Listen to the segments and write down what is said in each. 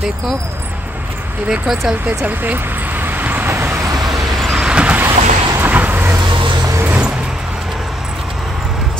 देखो। ये देखो चलते चलते।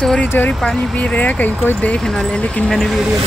चोरी चोरी पानी पी रहे हैं, कहीं कोई देख ना ले, लेकिन मैंने वीडियो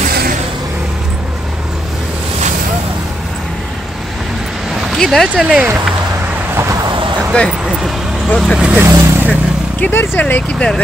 किधर चले? किधर चले, किधर?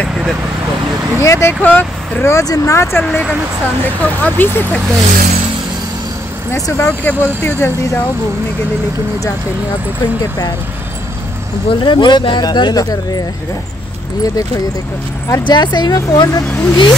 ये देखो, रोज ना चलने का नुकसान देखो, अभी से थक गए हैं। मैं सुबह उठ के बोलती हूँ जल्दी जाओ घूमने के लिए लेकिन ये जाते नहीं अब देखो इनके पैर। बोल रहे मेरे पैर दर्द कर रहे हैं। ये देखो ये देखो। और जैसे ही मैं फ़ोन रखूँगी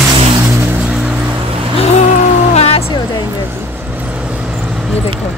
ऐसे हो जाएँगे अभी। ये देखो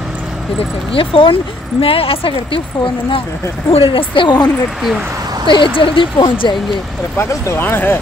ये देखो ये फ़ोन मैं ऐसा करती हूँ फ़ोन है ना पूरे रास्ते ऑन रखती हूँ तो ये जल्दी पहुँच जाएँगे। पागल दौड़ान है।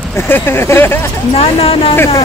ना ना ना ना।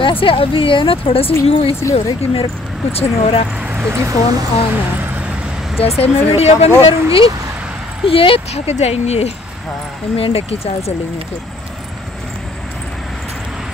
वैसे अभी ये ना थोड़ा सा यूँ इसलिए हो रहा है कि मेरे कुछ नहीं हो रहा। क्योंकि फ़ोन ऑन है। जैसे मैं वीडियो बंद करो। करूँगी ये थक जाएँगे। हाँ। मेंढक की चाल चलेंगे फिर।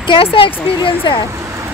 कैसा एक्सपीरियंस है?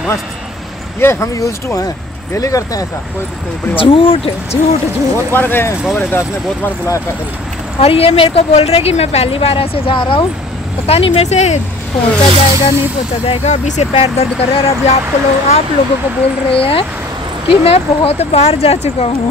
मस्त। ये हम यूज़ टू हैं। डेली करते हैं ऐसा। कोई कोई बड़ी झूठ झूठ झूठ। बहुत बार गए हैं बाबा दास ने बहुत बार बुलाया पैदल और ये मेरे को बोल रहे हैं कि मैं पहली बार ऐसे जा रहा हूँ। पता नहीं मेरे से पहुँचा जाएगा नहीं पहुँचा जाएगा। अभी से पैर दर्द कर रहा है और अभी आपको लोग आप लोगों को बोल रहे हैं कि मैं बहुत बार जा चुका हूँ।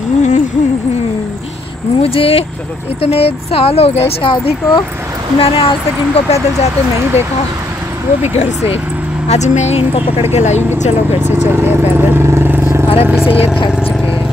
मुझे इतने साल हो गए शादी को, मैंने आज तक इनको पैदल जाते नहीं देखा, वो भी घर से। आज मैं इनको पकड़ के कि चलो घर से चल रहे हैं पैदल। और अभी से ये थक चुके हैं।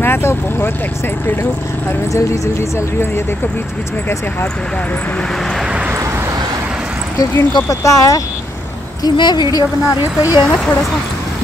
मैं तो बहुत एक्साइटेड हूँ और मैं जल्दी जल्दी चल रही हूँ। ये देखो बीच बीच में कैसे हाथ लगा रहे हैं। क्योंकि इनको पता है कि मैं वीडियो बना रही हूँ तो ये है ना थोड़ा सा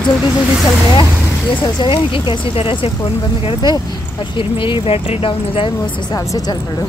जल्दी जल्दी चल रहा है। ये सोच रहे हैं कि कैसी तरह से फ़ोन बंद कर दे और फिर मेरी बैटरी डाउन हो जाए मैं उस हिसाब से चल पड़ूँ।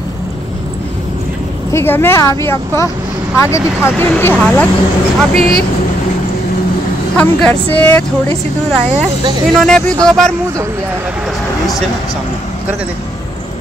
ठीक है मैं अभी आपको आगे दिखाती हूँ उनकी हालत। अभी हम घर से थोड़ी सी दूर आए हैं। इन्होंने अभी दो बार मुँह धो लिया है। इससे ना सामने। करके देख।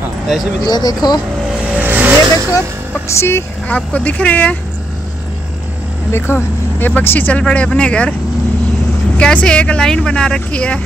हाँ ऐसे भी ये देखो। ये देखो पक्षी आपको दिख रहे हैं। देखो ये पक्षी चल पड़े अपने घर। कैसे एक लाइन बना रखी है?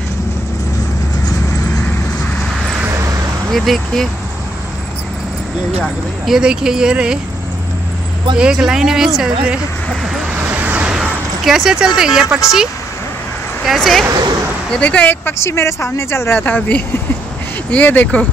ये देखिए। ये देखिए, ये रहे एक लाइन में चल रहे कैसे चलते ये पक्षी? कैसे? ये देखो, एक पक्षी मेरे सामने चल रहा था अभी। ये देखो।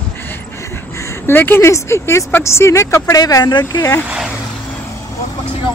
लेकिन इस इस पक्षी ने कपड़े पहन रखे हैं।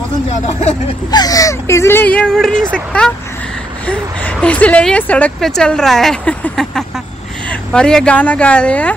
वज़न ज़्यादा इसलिए ये उड़ नहीं सकता। इसलिए ये सड़क पे चल रहा है। और ये गाना गा रहे हैं।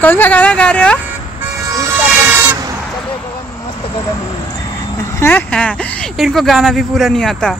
कौन सा गाना गा रहे हो? इनको गाना भी पूरा नहीं आता।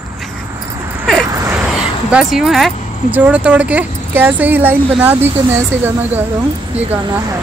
बस यूँ है जोड़ तोड़ के कैसे ही लाइन बना दी कि मैं ऐसे गाना गा रहा हूँ। ये गाना है।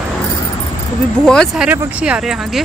अभी तो बहुत सारे पक्षी आ रहे हैं आगे।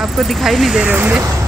आपको दिखाई नहीं दे रहे होंगे।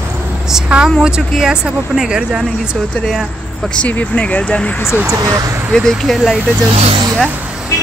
शाम हो चुकी है, सब अपने घर जाने की सोच रहे हैं, पक्षी भी अपने घर जाने की सोच रहे हैं। ये देखिए, लाइटें जल चुकी है।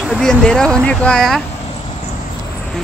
अभी अंधेरा होने को आया।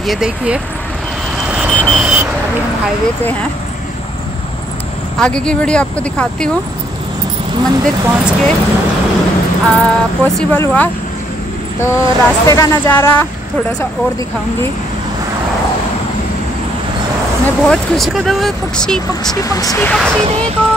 ये देखिए, अभी हम हाईवे पे हैं। आगे की वीडियो आपको दिखाती हूँ। मंदिर पहुँच के पॉसिबल हुआ। तो रास्ते का नज़ारा थोड़ा सा और दिखाऊँगी। मैं बहुत खुश हूँ। पक्षी पक्षी पक्षी पक्षी देखो।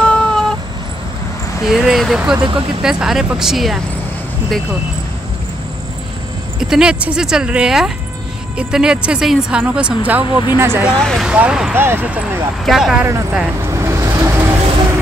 ये रे देखो देखो कितने सारे पक्षी हैं। देखो। इतने अच्छे से चल रहे हैं। इतने अच्छे से इंसानों को समझाओ वो भी ना जाए। कारण होता है ऐसे चलने का? क्या कारण होता है?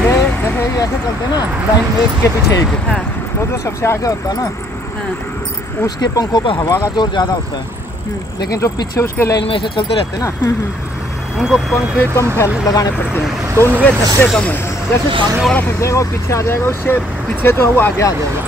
ये जैसे ये ऐसे चलते ना लाइन में एक के पीछे एक। हाँ। तो जो सबसे आगे होता है ना हाँ। उसके पंखों पर हवा का ज़ोर ज़्यादा होता है। हम्म, लेकिन जो पीछे उसके लाइन में ऐसे चलते रहते ना हम्म, हम्म। उनको पंखे कम फैल लगाने पड़ते हैं। तो उनके झटके कम हैं। जैसे सामने वाला फंस जाएगा वो पीछे आ जाएगा उससे पीछे तो है वो आगे आ जाएगा।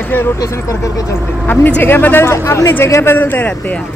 ऐसे रोटेशन कर करके चलते हैं। अपनी जगह बदल अपनी जगह बदलते रहते हैं।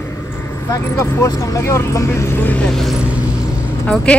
ताकि इनका फोर्स कम लगे और लंबी दूरी तय ओके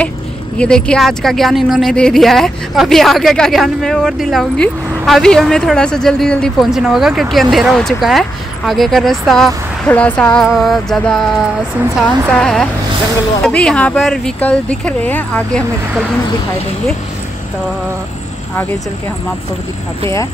ये देखिए आज का ज्ञान इन्होंने दे दिया है। अभी आगे का ज्ञान मैं और दिलाऊँगी। अभी हमें थोड़ा सा जल्दी जल्दी पहुँचना होगा क्योंकि अंधेरा हो चुका है। आगे का रास्ता थोड़ा सा ज़्यादा सुनसान सा है। अभी यहाँ पर व्हीकल दिख रहे हैं। आगे हमें व्हीकल भी नहीं दिखाई देंगे। तो आगे चल के हम आपको दिखाते हैं।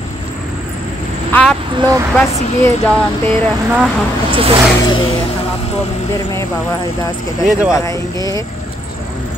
आप लोग बस ये जानते रहना हम अच्छे से पहुँच रहे हैं। हम आपको मंदिर में बाबा हरिदास के दर्शन कराएँगे।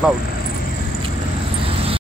बहुत